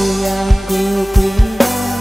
yang ku pindah.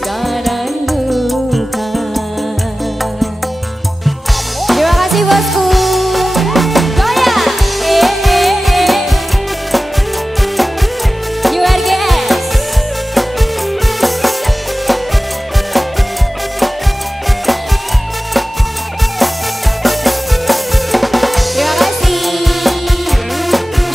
cara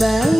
Remember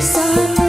Sorry.